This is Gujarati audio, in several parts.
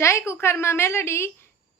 જય કુખરમાં મેલડી.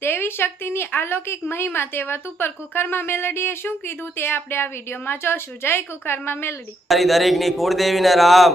દેવી શક્તિની અલૌકિક મહિમા તે વાત ઉપર કુખરમાં મેલડીએ શું કીધું તે આપણે આ વિડીયોમાં જોશું. જય કુખરમાં મેલડી. મારી દરેકની કુળદેવીના રામ.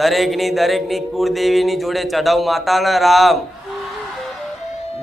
દરેકની દરેકની કુળદેવીની જોડે ચઢાવ માતાના રામ.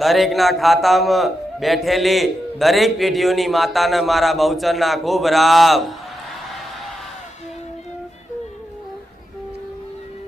દરેકના ખાતામાં બેઠેલી દરેક પેઢીઓની માતાના મારા બહુચરના ખૂબ રામ.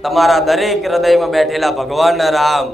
તમારા દરેક હૃદયમાં બેઠેલા ભગવાનના રામ.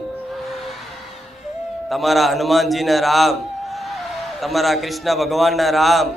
તમારા હનુમાનજીના રામ, તમારા કૃષ્ણ ભગવાનના રામ,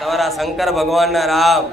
તમારા શંકર ભગવાનના રામ,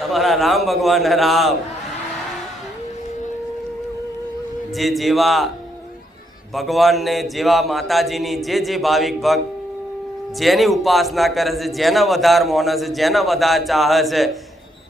તમારા રામ ભગવાનના રામ. જે જેવા ભગવાનને, જેવા માતાજીની, જે જે ભાવિક ભક્ત જેની ઉપાસના કરે છે, જેના વધારે મોન છે, જેના વધારે ચાહ છે,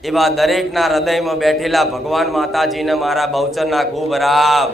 એવા દરેકના હૃદયમાં બેઠેલા ભગવાન માતાજીને મારા બહુચરના ખૂબ રામ.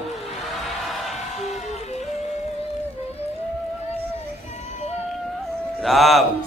રામ.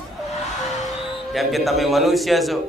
કેમ કે તમે મનુષ્ય છો.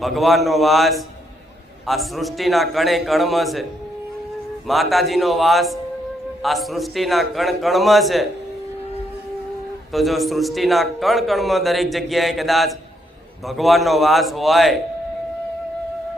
ભગવાનનો વાસ આ સૃષ્ટિના કણે કણમાં છે. માતાજીનો વાસ આ સૃષ્ટિના કણ કણમાં છે. તો જો સૃષ્ટિના કણ કણમાં દરેક જગ્યાએ કદાચ ભગવાનનો વાસ હોય,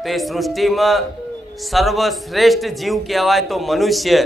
તો એ સૃષ્ટિમાં સર્વશ્રેષ્ઠ જીવ કહેવાય તો મનુષ્ય.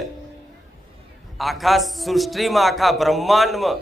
આખા સૃષ્ટિમાં, આખા બ્રહ્માંડમાં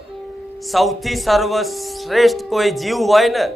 સૌથી સર્વશ્રેષ્ઠ કોઈ જીવ હોય ને,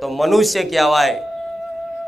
તો મનુષ્ય કહેવાય.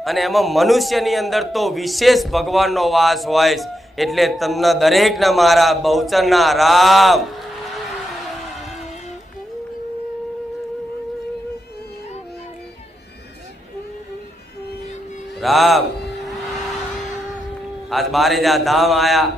અને એમાં મનુષ્યની અંદર તો વિશેષ ભગવાનનો વાસ હોય એટલે તમને દરેકને મારા બહુચરના રામ. રામ. આજ બારે જા ધામ આયા.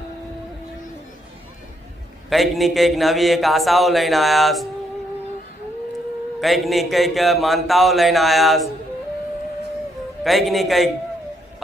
કંઈકની કંઈક નવી એક આશાઓ લઈને આવ્યાસ. કંઈકની કંઈક માનતાઓ લઈને આવ્યાસ. કંઈકની કંઈક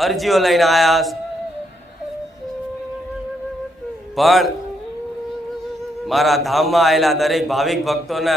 અરજીઓ લઈને આવ્યાસ પણ મારા ધામમાં આવેલા દરેક ભાવિક ભક્તોને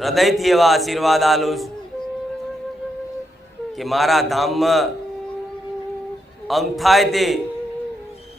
હૃદયથી એવા આશીર્વાદ આલું કે મારા ધામમાં અમથાયથી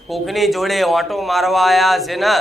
કોકની જોડે ઓટો મારવા આવ્યા છે ને,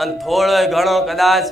અને થોડો ઘણો કદાચ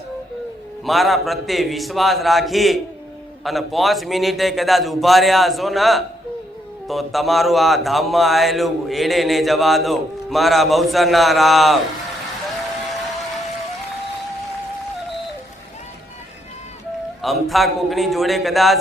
મારા પ્રત્યે વિશ્વાસ રાખી અને પાંચ મિનિટે કદાચ ઊભા રહ્યા છો ને, તો તમારું આ ધામમાં આવેલું એડે ને જવા દો. મારા બહુસરના રામ. અમથા કોકની જોડે કદાચ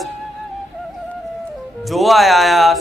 જોવા આયા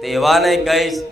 તેવાને કહીશ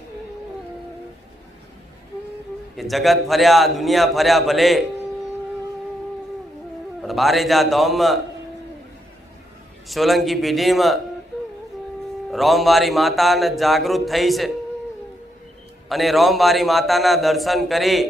કે જગત ફર્યા, દુનિયા ફર્યા ભલે. પણ બારે જા ધામમાં સોલંકી પેઢીમાં રોમવારી માતાને જાગૃત થઈ છે. અને રોમવારી માતાના દર્શન કરી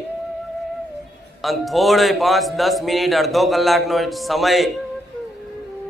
અને થોડે પાંચ, દસ મિનિટ, અડધો કલાકનો સમય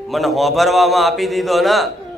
મને હોભરવામાં આપી દીધો ને.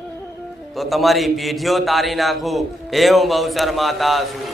તો તમારી પેઢીઓ તારી નાખું. એ હું બહુ શરમાતા છું.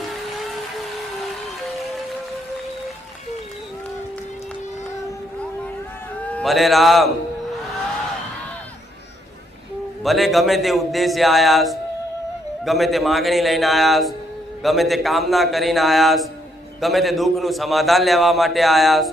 ભલે રામ. ભલે ગમે તે ઉદ્દેશ્ય આયાસ, ગમે તે માગણી લઈને આયાસ, ગમે તે કામના કરીને આયાસ, ગમે તે દુઃખનું સમાધાન લેવા માટે આયાસ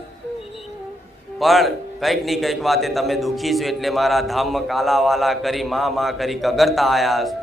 પણ કંઈકની કંઈક વાતે તમે દુઃખી છો એટલે મારા ધામમાં કાલાવાલા કરી મા મા કરી કગરતા આવ્યા છો.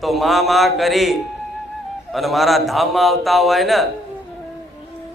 તો મા મા કરી અને મારા ધામમાં આવતા હોય ને,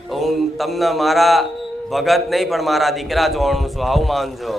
તો હું તમને મારા ભગત નહીં, પણ મારા દીકરા જોવાનું છું. આવું માનજો.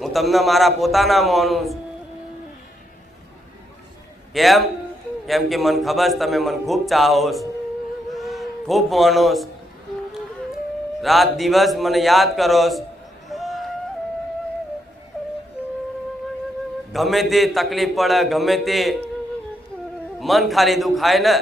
હું તમને મારા પોતાના માનું છું. કેમ? કેમ કે મને ખબર છે, તમે મને ખૂબ ચાહો ખૂબ માનો રાત દિવસ મને યાદ કરો ગમે તે તકલીફ પડે, ગમે તે મન ખાલી દુખાય ને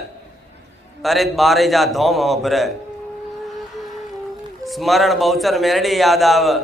તારે બારે જા ધોમ હોભરે. સ્મરણ બહુચર મેરડી યાદ આવે.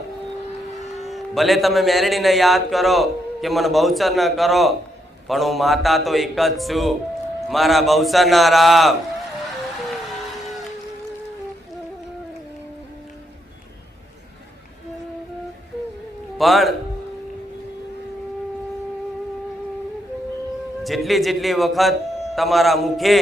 ભલે તમે મેરડીને યાદ કરો કે મને બહુચર ન કરો પણ હું માતા તો એક જ છું. મારા બહુસરના રામ. પણ જેટલી જેટલી વખત તમારા મુખે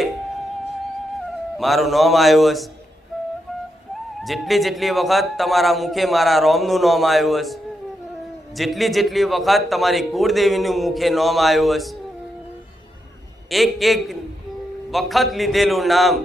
મારું નામ આવ્યું હશે, જેટલી જેટલી વખત તમારા મુખે મારા રોમનું નામ આવ્યું હશે, જેટલી જેટલી વખત તમારી કુળદેવીનું મુખે નામ આવ્યું હશે એક એક વખત લીધેલું નામ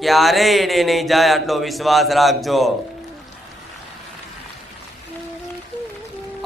ક્યારે એડે નહીં જાય આટલો વિશ્વાસ રાખજો.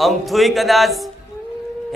અમથુય કદાચ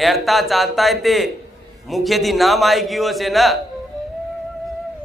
હેરતા ચાલતા તે મુખેથી નામ આવી ગયું હશે ને,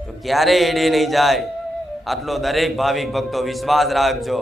તો ક્યારે એડે નહીં જાય આટલો દરેક ભાવિક ભક્તો વિશ્વાસ રાખજો.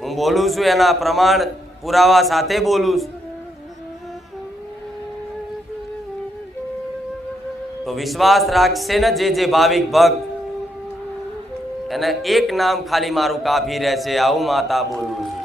હું બોલું છું એના પ્રમાણ પુરાવા સાથે બોલું છું. તો વિશ્વાસ રાખશે ને જે જે ભાવિક ભક્ત, એને એક નામ ખાલી મારું કાફી રહેશે આવું માતા બોલું છું.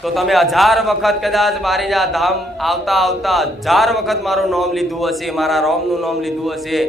તો તમે હજાર વખત કદાચ મારી જા ધામ આવતા આવતા હજાર વખત મારું નામ લીધું હશે, મારા રોમનું નામ લીધું હશે,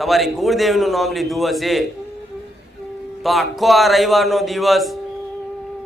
તમારી કુળદેવનું નામ લીધું હશે, તો આખો આ રવિવારનો દિવસ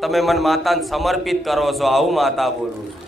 તમે મન માતાને સમર્પિત કરો છો, આવું માતા બોલું છું.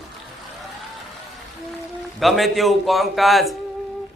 ગમે તેવું કામકાજ,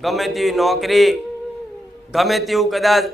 ગમે તેવી નોકરી, ગમે તેવું કદાચ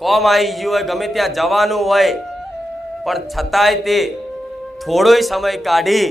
કોમ આવી ગયું હોય, ગમે ત્યાં જવાનું હોય, પણ છતાંય તે થોડોય સમય કાઢી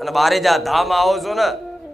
અને બારે જ્યાં ધામ આવો છો ને,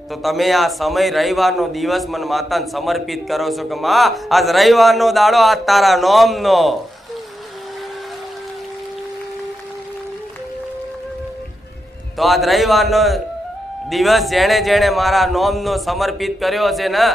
તો તમે આ સમય રવિવારનો દિવસ મને માતાને સમર્પિત કરો છો કે માં, આજ રવિવારનો દાડો આ તારા નોમનો. તો આજ રવિવારનો દિવસ જેણે જેણે મારા નોમનો સમર્પિત કર્યો છે ને,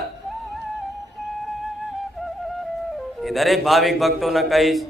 એ દરેક ભાવિક ભક્તોને કહીશ,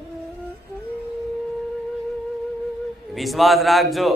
વિશ્વાસ રાખજો.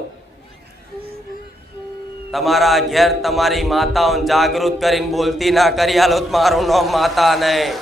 તમારા ઘેર તમારી માતાઓને જાગૃત કરીને બોલતી ના કરી હાલો મારું નામ માતા નહીં.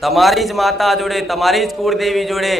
તમારી જ માતા જોડે, તમારી જ કુળદેવી જોડે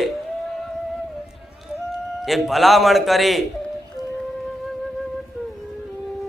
એક ભલામણ કરી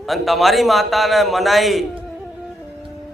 અને તમારી માતાને મનાઈ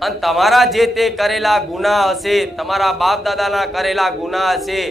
અને તમારા જે તે કરેલા ગુના હશે, તમારા બાપ દાદાના કરેલા ગુના હશે,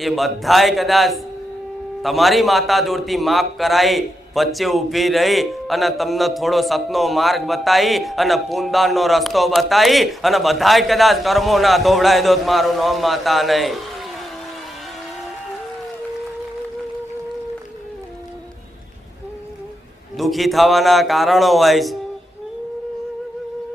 એ બધાએ કદાચ તમારી માતા જોડતી માફ કરાઈ, વચ્ચે ઊભી રહી અને તમને થોડો સતનો માર્ગ બતાવી અને પૂનદાનનો રસ્તો બતાવી અને બધાય કદાચ કર્મો ના ધોવડાવી દો, મારું નામ માતા નહીં. દુખી થવાના કારણો હોય છે.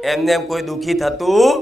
એમને એમ કોઈ દુખી થતું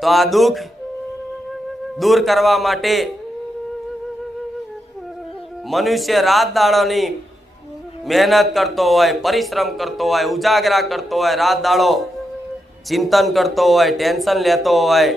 તો આ દુઃખ દૂર કરવા માટે મનુષ્ય રાત દાડોની મહેનત કરતો હોય, પરિશ્રમ કરતો હોય, ઉજાગરા કરતો હોય, રાત દાડો ચિંતન કરતો હોય, ટેન્શન લેતો હોય.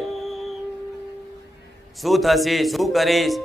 શું થશે, શું કરીશ?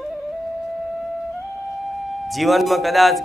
જીવનમાં કદાચ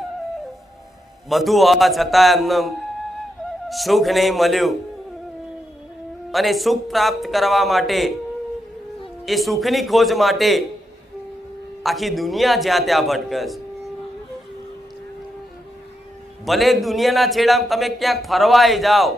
બધું હોવા છતાં એમને સુખ નહીં મળ્યું. અને સુખ પ્રાપ્ત કરવા માટે, એ સુખની ખોજ માટે આખી દુનિયા જ્યાં ત્યાં ભટકે છે. ભલે દુનિયાના છેડામાં તમે ક્યાંક ફરવાય જાઓ,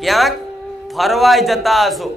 ક્યાંક ફરવાય જતા હશો,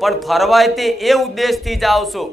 પણ ફરવાય તે એ ઉદ્દેશથી જાઓ છો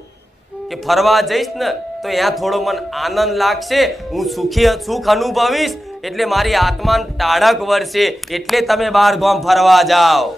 કે ફરવા જઈશ ને તો ત્યાં થોડો મન આનંદ લાગશે, હું સુખી સુખ અનુભવીશ, એટલે મારી આત્માને ટાળક વળશે એટલે તમે બહાર ગામ ફરવા જાઓ.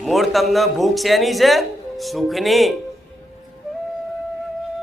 મૂળ તમને ભૂખ શેની છે? સુખની.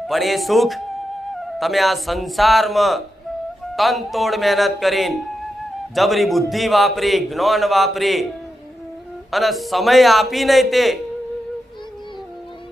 પણ એ સુખ તમે આ સંસારમાં તન તોડ મહેનત કરીને, જબરી બુદ્ધિ વાપરી, જ્ઞાન વાપરી, અને સમય આપીને તે,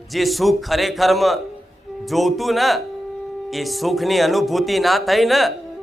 જે સુખ ખરેખરમાં જોતું ને, એ સુખની અનુભૂતિ ના થઈ ને,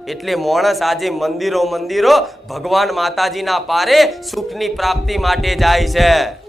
એટલે માણસ આજે મંદિરો મંદિરો ભગવાન માતાજીના પારે સુખની પ્રાપ્તિ માટે જાય છે.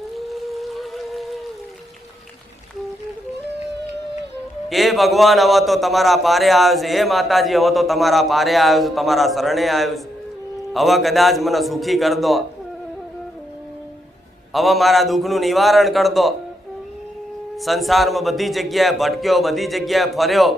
એ ભગવાન, હવે તો તમારા પારે આવ્યો છે. એ માતાજી, હવે તો તમારા પારે આવ્યો છું, તમારા શરણે આવ્યો છું. હવે કદાચ મને સુખી કરી દો. હવે મારા દુઃખનું નિવારણ કર દો. સંસારમાં બધી જગ્યાએ ભટક્યો, બધી જગ્યાએ ફર્યો.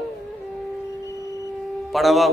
પણ હવે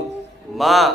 માં,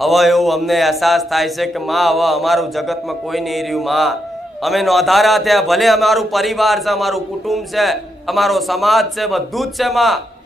હવે એવું અમને અહેસાસ થાય છે કે માં, હવે અમારું જગતમાં કોઈ નહીં રહ્યું, માં. અમે નોંધારા થયા, ભલે અમારું પરિવાર છે, અમારું કુટુંબ છે, અમારો સમાજ છે, બધું જ છે, માં.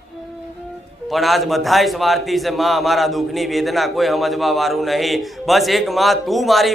પણ આજ બધાય સ્વાર્થી છે, માં, અમારા દુઃખની વેદના કોઈ સમજવા વાળું નહીં. બસ એક માં, તું મારી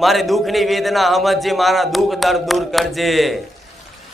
મારી દુઃખની વેદના સમજજે, મારા દુઃખ દર્દ દૂર કરજે.